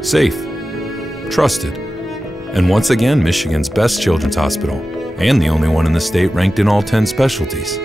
safe, trusted, and once again, Michigan's best children's hospital, and the only one in the state ranked in all 10 specialties.